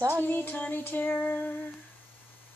Teeny tiny terror.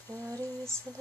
Go to sleep.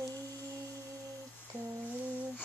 Go to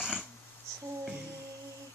sleep.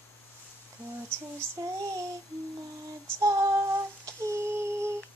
Go to sleep, my doggy.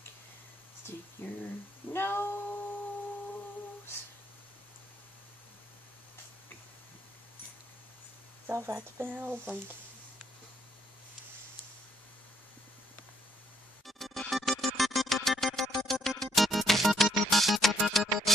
Stick your nose. It's all wrapped up in a little blanket.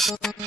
フフフフ。